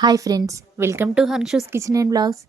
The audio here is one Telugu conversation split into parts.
Hi friends welcome to Hanshu's kitchen and blogs.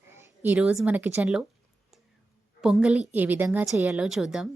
ఈరోజు మన కిచెన్లో పొంగలి ఏ విధంగా చేయాలో చూద్దాం.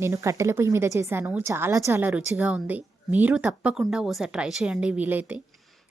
నేను కట్టెల పొయ్యి మీద చేశాను చాలా చాలా రుచిగా ఉంది. మీరు తప్పకుండా ఓసారి ట్రై చేయండి వీలైతే.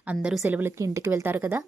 అందరూ సెలవులకి ఇంటికి వెళ్తారు కదా.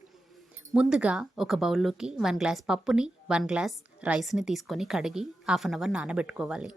ముందుగా ఒక బౌల్లోకి వన్ గ్లాస్ పప్పుని వన్ గ్లాస్ రైస్ని తీసుకొని కడిగి హాఫ్ అన్ అవర్ నానబెట్టుకోవాలి.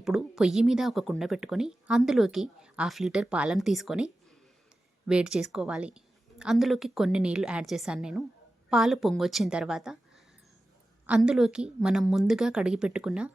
ఇప్పుడు పొయ్యి మీద ఒక కుండ పెట్టుకొని అందులోకి హాఫ్ లీటర్ పాలను తీసుకొని వేడి చేసుకోవాలి. అందులోకి కొన్ని నీళ్ళు యాడ్ చేశాను నేను. పాలు పొంగొచ్చిన తర్వాత అందులోకి మనం ముందుగా కడిగి పెట్టుకున్న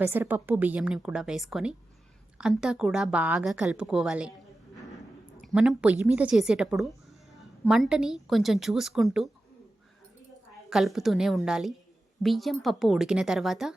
పెసరపప్పు బియ్యంని కూడా వేసుకొని అంతా కూడా బాగా కలుపుకోవాలి. మనం పొయ్యి మీద చేసేటప్పుడు మంటని కొంచెం చూసుకుంటూ కలుపుతూనే ఉండాలి. బియ్యం పప్పు ఉడికిన తర్వాత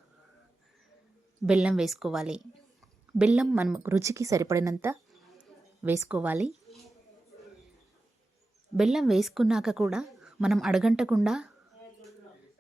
బెల్లం వేసుకోవాలి. బెల్లం మనం రుచికి సరిపడినంత వేసుకోవాలి. బెల్లం వేసుకున్నాక కూడా మనం అడగంటకుండా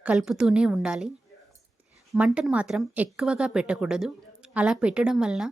కలుపుతూనే ఉండాలి. మంటను మాత్రం ఎక్కువగా పెట్టకూడదు. అలా పెట్టడం వలన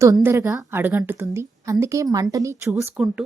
తొందరగా అడగంటుతుంది. అందుకే మంటని చూసుకుంటూ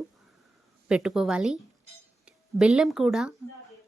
పెట్టుకోవాలి. బెల్లం కూడా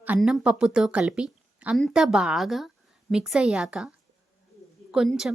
అన్నం పప్పుతో కలిపి అంతా బాగా మిక్స్ అయ్యాక కొంచెం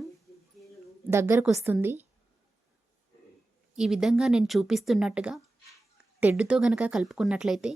దగ్గరకు వస్తుంది ఈ విధంగా నేను చూపిస్తున్నట్టుగా తెడ్డుతో గనక కలుపుకున్నట్లయితే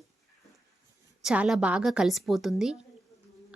చాలా బాగా కలిసిపోతుంది.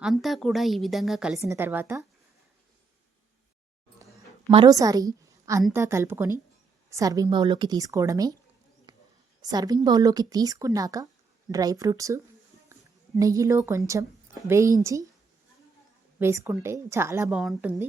అంతా కూడా ఈ విధంగా కలిసిన తర్వాత మరోసారి అంతా కలుపుకొని సర్వింగ్ బౌల్లోకి తీసుకోవడమే. సర్వింగ్ బౌల్లోకి తీసుకున్నాక డ్రై ఫ్రూట్స్ నెయ్యిలో కొంచెం వేయించి వేసుకుంటే చాలా బాగుంటుంది.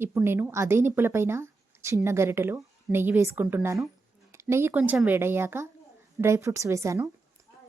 ఇప్పుడు నేను అదే నిప్పులపైన చిన్న గరిటెలో నెయ్యి వేసుకుంటున్నాను. నెయ్యి కొంచెం వేడయ్యాక డ్రై ఫ్రూట్స్ వేశాను.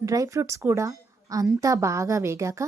డ్రై ఫ్రూట్స్ కూడా అంతా బాగా వేగాక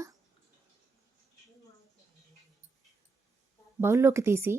బౌల్లోకి తీసి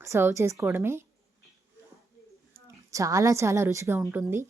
సర్వ్ చేసుకోవడమే చాలా చాలా రుచిగా ఉంటుంది.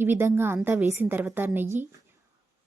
ఈ విధంగా అంతా వేసిన తర్వాత నెయ్యి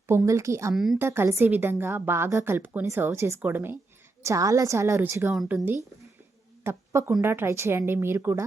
పొంగల్కి అంతా కలిసే విధంగా బాగా కలుపుకొని సర్వ్ చేసుకోవడమే చాలా చాలా రుచిగా ఉంటుంది. తప్పకుండా ట్రై చేయండి మీరు కూడా.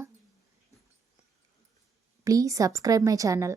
Please subscribe my channel.